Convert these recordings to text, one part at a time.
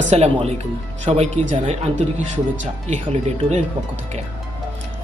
আসসালামু আলাইকুম। সবাইকে জানাই আন্তরিক শুভেচ্ছা এই হলিডে ট্যুরের পক্ষ থেকে।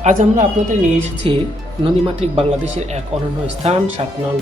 আজ আমরা আপনাদের নিয়ে এসেছি নদীমাতৃক বাংলাদেশের এক অনন্য স্থান সাতনল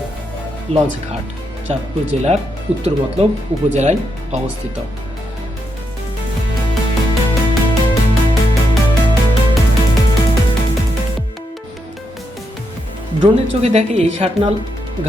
লঞ্চ ঘাট চাঁদপুর জেলার উত্তর মতলব উপজেলায় অবস্থিত। ড্রোনের চোখে দেখে এই সাতনাল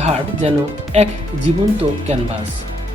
ঘাট যেন এক জীবন্ত ক্যানভাস।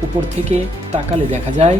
উপর থেকে তাকালে দেখা যায়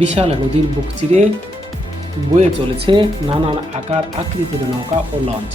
বিশাল নদীর বুক চিরে বয়ে চলেছে নানান আকার, আকৃতির নৌকা ও লঞ্চ।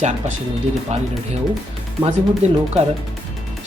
চারপাশে নদীর বাড়ির ঢেউ, মাঝে মধ্যে নৌকার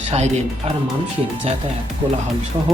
সাইরেন আর মানুষের যাতায়াত কোলাহল সহ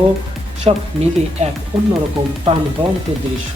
সব মিলে এক অন্যরকম প্রাণবন্ত দৃশ্য।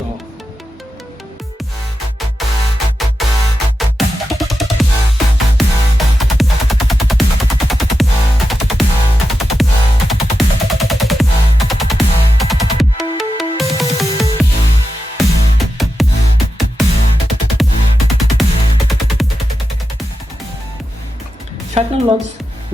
শাটনাল লঞ্চ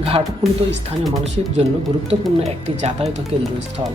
ঘাট মূলত স্থানীয় মানুষের জন্য গুরুত্বপূর্ণ একটি যাতায়াত কেন্দ্রস্থল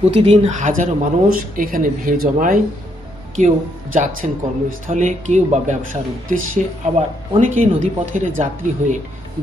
প্রতিদিন হাজারো মানুষ এখানে ভিড় জমায়। কেউ যাচ্ছেন কর্মস্থলে, কেউ বা ব্যবসার উদ্দেশ্যে। আবার অনেকেই নদীপথের যাত্রী হয়ে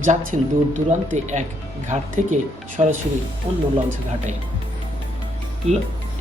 যাচ্ছেন দূর দূরান্তে এক ঘাট থেকে সরাসরি অন্য লঞ্চ ঘাটে।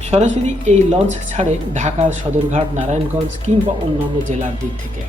সরাসরি এই লঞ্চ ছাড়ে ঢাকার সদরঘাট, নারায়ণগঞ্জ কিংবা অন্যান্য জেলার দিক থেকে।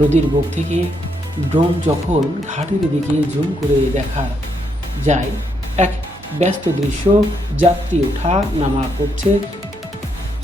নদীর বুক থেকে ড্রোন যখন ঘাটের দিকে জুম করে দেখা যায়, এক ব্যস্ত দৃশ্য যাত্রী ওঠা নামা করছে।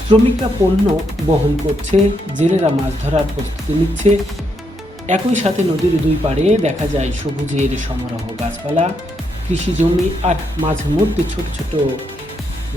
শ্রমিকরা পণ্য বহন করছে, জেলেরা মাছ ধরার প্রস্তুতি নিচ্ছে। একই সাথে নদীর দুই পাড়ে দেখা যায় সবুজের সমারোহ গাছপালা। কৃষি জমি আর মাঝে মধ্যে ছোট ছোট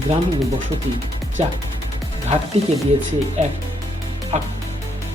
গ্রামীণ বসতি। যা ঘাটটিকে দিয়েছে এক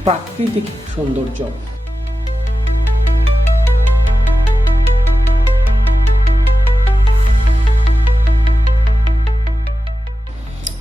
প্রাকৃতিক সৌন্দর্য।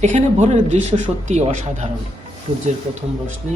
এখানে ভোরের দৃশ্য সত্যি অসাধারণ। সূর্যের প্রথম রশ্মি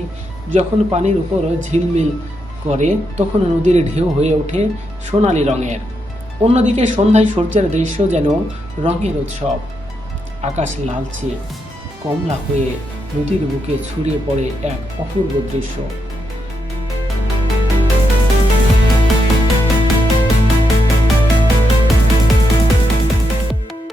যখন পানির উপর ঝিলমিল করে, তখন নদীর ঢেউ হয়ে ওঠে সোনালি রঙের। অন্যদিকে সন্ধ্যায় সূর্যের দৃশ্য যেন রঙের উৎসব। আকাশ লালচে, কমলা হয়ে নদীর বুকে ছড়িয়ে পড়ে এক অপূর্ব দৃশ্য।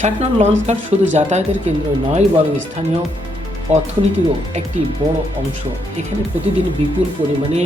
শাটনার লঞ্চঘাট শুধু যাতায়াতের কেন্দ্র নয়, বরং স্থানীয় অর্থনীতিরও একটি বড় অংশ। এখানে প্রতিদিন বিপুল পরিমাণে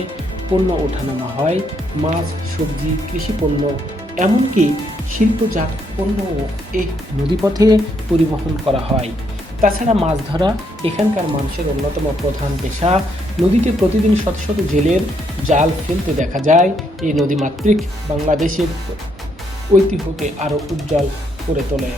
পণ্য ওঠানামা হয়, মাছ, সবজি, কৃষি পণ্য, এমনকি শিল্পজাত পণ্যও এই নদীপথে পরিবহন করা হয়। তাছাড়া মাছ ধরা এখানকার মানুষের অন্যতম প্রধান পেশা। নদীতে প্রতিদিন শত শত জেলের জাল ফেলতে দেখা যায়। এই নদীমাতৃক বাংলাদেশের ঐতিহ্যকে আরও উজ্জ্বল করে তোলে।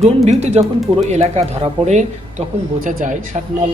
ড্রোন ভিউতে যখন পুরো এলাকা ধরা পড়ে, তখন বোঝা যায় সাতনল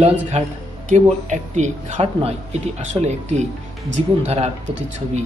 লঞ্চ ঘাট কেবল একটি ঘাট নয়, এটি আসলে একটি জীবনধারার প্রতিচ্ছবি।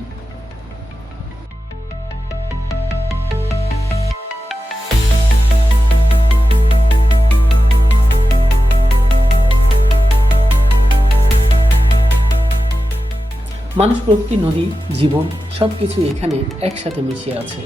মানুষ প্রকৃতি নদী, জীবন সব কিছু এখানে একসাথে মিশে আছে।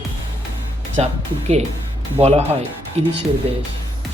চাঁদপুরকে বলা হয় ইলিশের দেশ।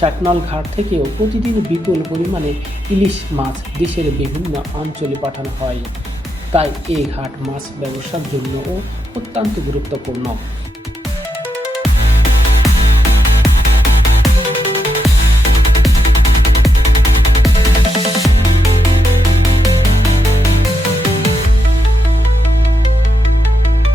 শাকনল ঘাট থেকেও প্রতিদিন বিপুল পরিমাণে ইলিশ মাছ দেশের বিভিন্ন অঞ্চলে পাঠানো হয়। তাই এই ঘাট মাছ ব্যবসার জন্যও অত্যন্ত গুরুত্বপূর্ণ।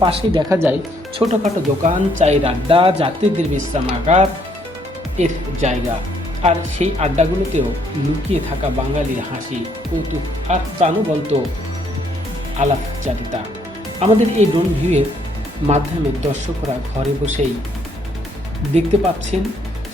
পাশেই দেখা যায় ছোটখাটো দোকান, চায়ের আড্ডা, যাত্রীদের বিশ্রামাগার এর জায়গা। আর সেই আড্ডাগুলোতেও লুকিয়ে থাকা বাঙালির হাসি, কৌতুক আর প্রাণবন্ত আলাপচারিতা। আমাদের এই ড্রোন ভিউয়ের মাধ্যমে দর্শকরা ঘরে বসেই দেখতে পাচ্ছেন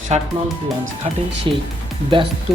ষাটনল লঞ্চ ঘাটের সেই ব্যস্ত,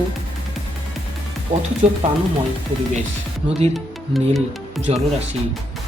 অথচ প্রাণময় পরিবেশ, নদীর নীল জলরাশি।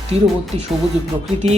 তীরবর্তী সবুজ প্রকৃতি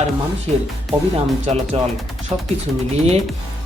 আর মানুষের অবিরাম চলাচল সব কিছু মিলিয়ে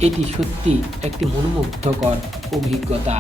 এটি সত্যি একটি মনোমুগ্ধকর অভিজ্ঞতা।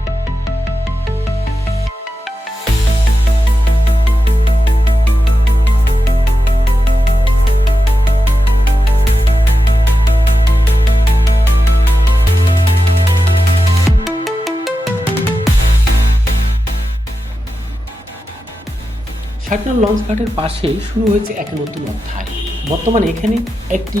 ষাটনল লঞ্চ ঘাটের পাশে শুরু হয়েছে এক নতুন অধ্যায়। বর্তমানে এখানে একটি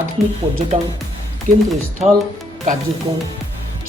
আধুনিক পর্যটন কেন্দ্রস্থল কার্যক্রম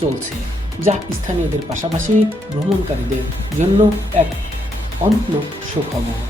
চলছে, যা স্থানীয়দের পাশাপাশি ভ্রমণকারীদের জন্য এক অন্য সুখবর।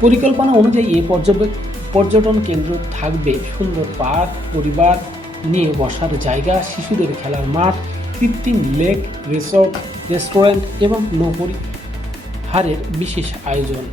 পরিকল্পনা অনুযায়ী এই পর্যটন কেন্দ্র থাকবে। সুন্দর পার্ক, পরিবার নিয়ে বসার জায়গা, শিশুদের খেলার মাঠ, কৃত্রিম লেক, রিসোর্ট, রেস্টুরেন্ট এবং নৌপরিহারের বিশেষ আয়োজন।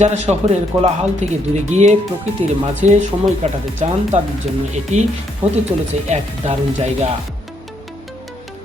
যারা শহরের কোলাহল থেকে দূরে গিয়ে প্রকৃতির মাঝে সময় কাটাতে চান, তাদের জন্য এটি হতে চলেছে এক দারুণ জায়গা।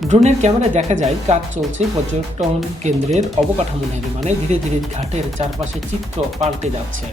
ড্রোনের ক্যামেরায় দেখা যায়, কাজ চলছে পর্যটন কেন্দ্রের অবকাঠামো নির্মাণে। ধীরে ধীরে ঘাটের চারপাশে চিত্র পাল্টে যাচ্ছে।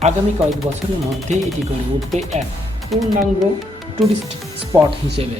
আগামী কয়েক বছরের মধ্যে এটি গড়ে উঠবে এক পূর্ণাঙ্গ টুরিস্ট স্পট হিসেবে।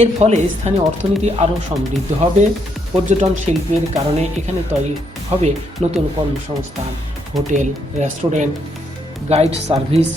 এর ফলে স্থানীয় অর্থনীতি আরও সমৃদ্ধ হবে। পর্যটন শিল্পের কারণে এখানে তৈরি হবে নতুন কর্মসংস্থান, হোটেল, রেস্টুরেন্ট, গাইড সার্ভিস,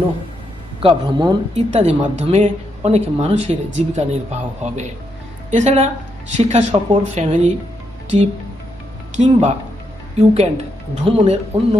নৌকা ভ্রমণ ইত্যাদি মাধ্যমে অনেক মানুষের জীবিকা নির্বাহ হবে। এছাড়া শিক্ষা সফর ফ্যামিলি ট্রিপ কিংবা উইকেন্ড ভ্রমণের অন্য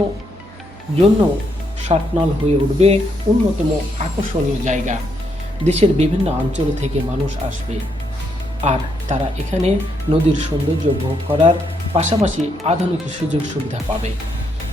জন্য শাটনল হয়ে উঠবে অন্যতম আকর্ষণীয় জায়গা। দেশের বিভিন্ন অঞ্চল থেকে মানুষ আসবে। আর তারা এখানে নদীর সৌন্দর্য উপভোগ করার পাশাপাশি আধুনিক সুযোগ সুবিধা পাবে।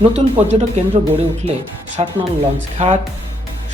নতুন পর্যটক কেন্দ্র গড়ে উঠলে শাটনল লঞ্চ ঘাট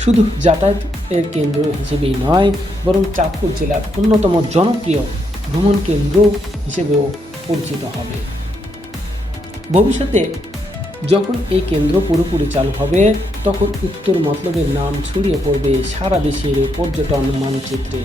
শুধু যাতায়াতের কেন্দ্র হিসেবেই নয়, বরং চাঁদপুর জেলার অন্যতম জনপ্রিয় ভ্রমণ কেন্দ্র হিসেবেও পরিচিত হবে। ভবিষ্যতে যখন এই কেন্দ্র পুরোপুরি চালু হবে, তখন উত্তর মতলবের নাম ছড়িয়ে পড়বে সারা দেশের পর্যটন মানচিত্রে।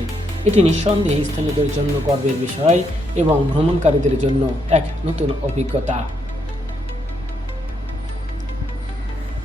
এটি নিঃসন্দেহে স্থানীয়দের জন্য গর্বের বিষয় এবং ভ্রমণকারীদের জন্য এক নতুন অভিজ্ঞতা।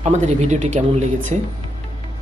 আমাদের এই ভিডিওটি কেমন লেগেছে?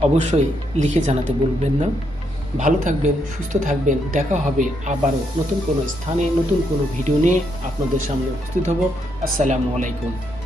অবশ্যই লিখে জানাতে বলবেন না। ভালো থাকবেন, সুস্থ থাকবেন। দেখা হবে আবারও নতুন কোনো স্থানে, নতুন কোনো ভিডিও নিয়ে আপনাদের সামনে উপস্থিত হব। আসসালামু আলাইকুম।